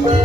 Bye.